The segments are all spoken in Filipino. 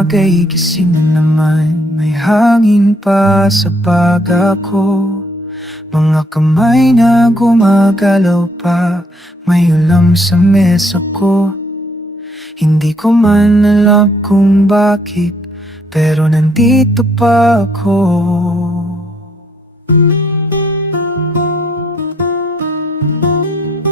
umaga'y gising na naman May hangin pa sa baga ko. Mga kamay na gumagalaw pa May ulam sa mesa ko. Hindi ko man alam kung bakit Pero nandito pa ako.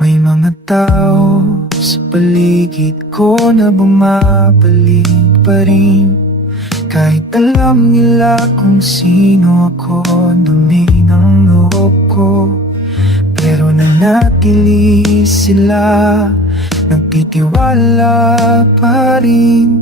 May mga tao paligid ko na bumabalik pa rin. Kahit alam nila kung sino ako Dumi ng loob ko. Pero nanatili sila Nagtitiwala pa rin.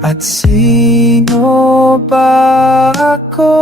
At sino ba ako?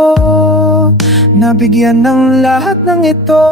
Nabigyan ng lahat ng ito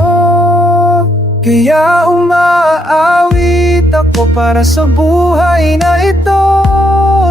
kaya umaawit ako para sa buhay na ito.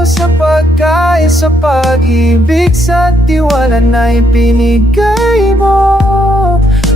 Sa pagkain, sa pag-ibig, sa tiwala na ipinigay mo.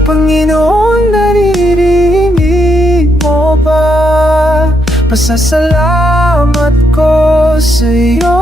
Panginoon, naririnig mo ba? Pasasalamat ko sa iyo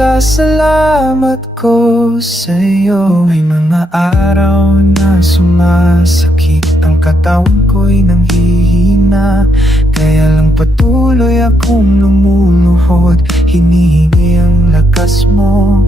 Pasasalamat ko sa iyo. May mga araw na sumasakit. Ang katawan ko'y nanghihina. Kaya lang patuloy akong lumuluhod Hinihingi ang lakas mo.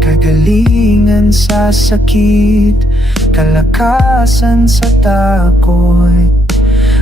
Kagalingan sa sakit. Kalakasan sa takot.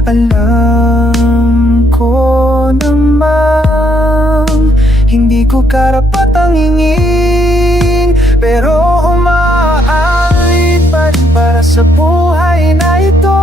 Alam ko ko karapatang hingin. Pero umaalit pa rin para sa buhay na ito.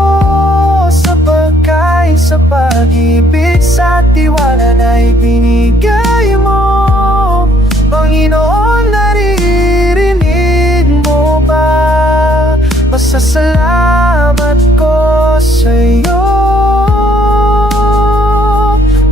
Sa pagkain, sa pag-ibig, sa tiwala na ibinigay mo. Panginoon, naririnig mo ba? Pasasalamat ko sa iyo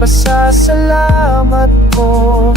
Pasasalamat ko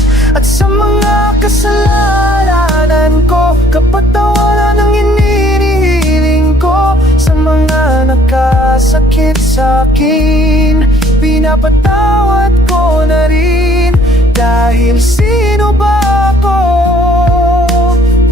kasalanan ko Kapatawaran ang inihiling ko Sa mga nakasakit sa akin. Pinapatawad ko na rin Dahil sino ba ako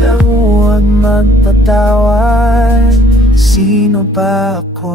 Na huwag magpatawad? Sino ba ako?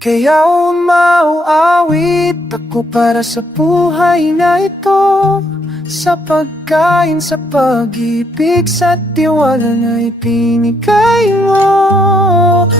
Kaya umauawit ako para sa buhay na ito Sa pagkain, sa pag-ibig, sa tiwala na ipinigay mo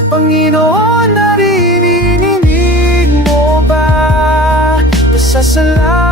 Panginoon, naririnig mo ba? Pasasalamat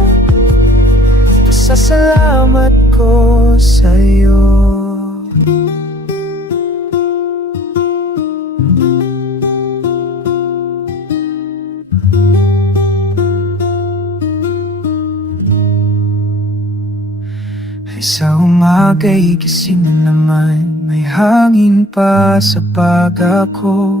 Ay sa umaga'y gising na naman. May hangin pa sa baga ko.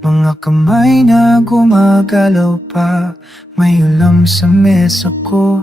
Mga kamay na gumagalaw pa. May ulam sa mesa ko.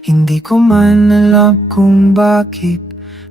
Hindi ko man alam kung bakit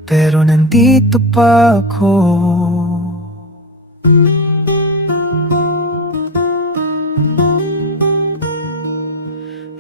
Pero nandito pa ako.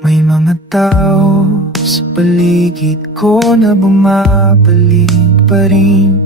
May mga tao sa paligid ko na bumabalik pa rin.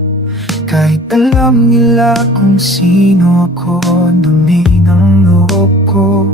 Kahit alam nila kung sino ako Dumi ng loob ko.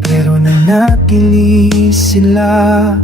Pero nanatili sila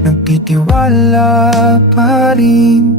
Nagtitiwala pa rin.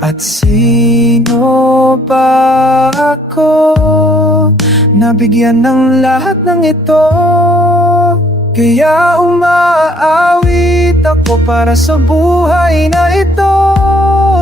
At sino ba ako? Nabigyan ng lahat ng ito. Kaya umaawit ako para sa buhay na ito.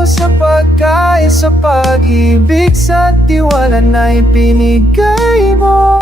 Sa pagkain, sa pag-ibig, sa tiwala na ipinigay mo.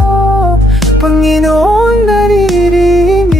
Panginoon, naririnig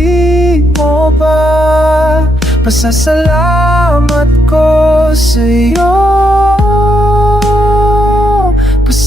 mo ba? Pasasalamat ko sa iyo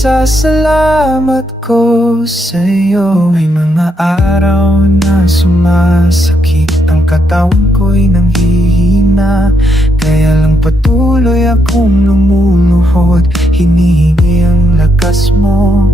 Pasasalamat ko sa'yo May mga araw na sumasakit. Ang katawan ko'y nanghihina. Kaya lang patuloy akong lumuluhod Hinihingi ang lakas mo.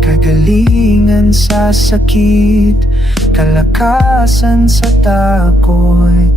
Kagalingan sa sakit. Kalakasan sa takot.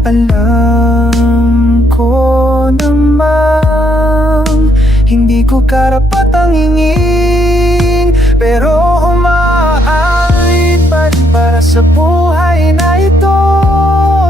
Alam ko namang Hindi ko karapatang hingin Pero umaalit pa rin para sa buhay na ito.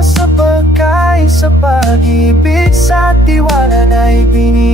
Sa pagkain, sa pag-ibig, sa tiwala na ibinigay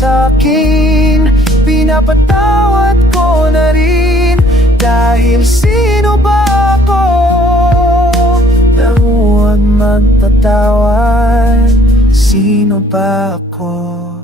sa'kin Pinapatawad ko na rin Dahil sino ba ako Na huwag magpatawad Sino ba ako?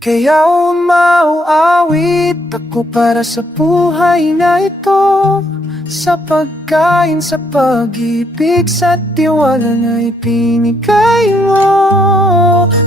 Kaya umauawit ako para sa buhay na ito Sa pagkain, sa pag-ibig, sa tiwala na ipinigay mo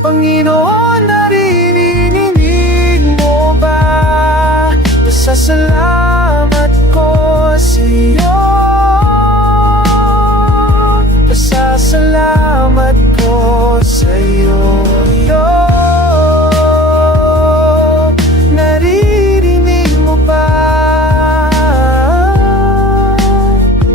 Panginoon, naririnig mo ba? Pasasalamat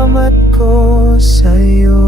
Pasasalamat ko sa iyo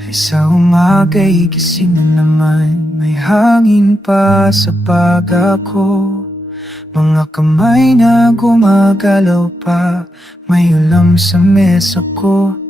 Ay sa umaga'y gising na naman May hangin pa sa baga ko. Mga kamay na gumagalaw pa May ulam sa mesa ko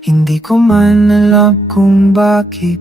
Hindi ko man alam kung bakit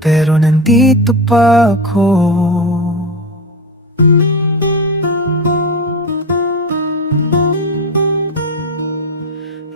Pero nandito pa ako.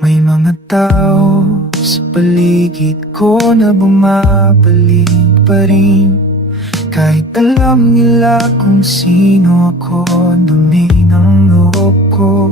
May mga tao sa paligid ko na bumabalik pa rin. Kahit alam nila kung sino ako Dumi ng loob ko.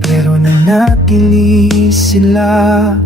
Pero nanatili sila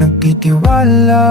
Nagtitiwala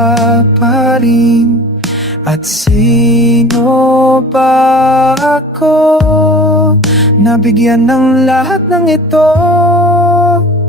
pa rin. At sino ba ako Nabigyan ng lahat ng ito?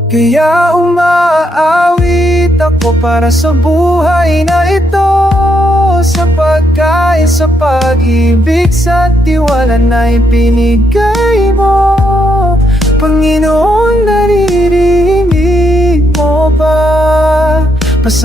Kaya umaawit ako para sa buhay na ito. Sa pagkain, sa pag-ibig, sa tiwala na ipinigay mo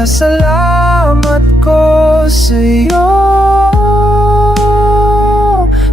Pasasalamat ko sa iyo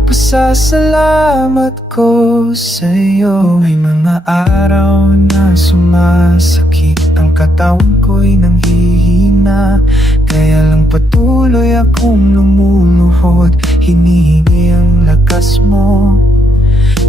Pasasalamat ko sa iyo May mga araw na sumasakit. Ang katawan ko'y nanghihina. Kaya lang patuloy akong lumuluhod Hinihingi ang lakas mo.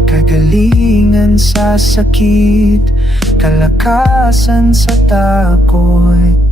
Kagalingan sa sakit. Kalakasan sa takot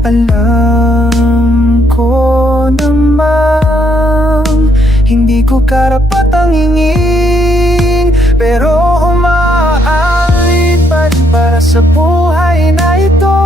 Alam ko namang Hindi ko karapatang hingin Pero umaalit pa rin para sa buhay na ito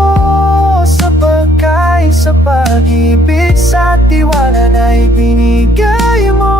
Sa pagkain, sa pag-ibig, sa tiwala na ibinigay mo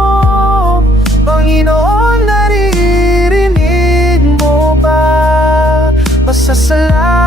Panginoon, naririnig mo ba? Pasasalamat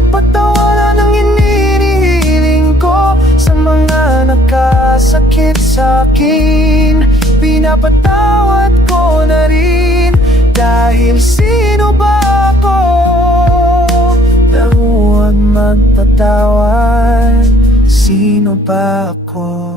ko Kapatawaran ang inihiling ko Sa mga nakasakit sa akin. Pinapatawad ko na rin Dahil sino ba ako Na huwag magpatawad? Sino ba ako?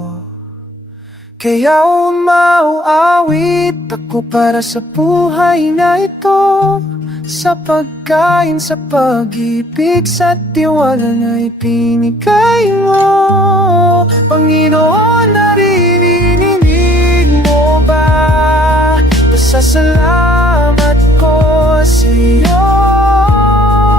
Kaya umauawit ako para sa buhay na ito sa pagkain, sa pag-ibig, sa tiwala na ipinigay mo Panginoon, naririnig mo ba? sa Masasalamat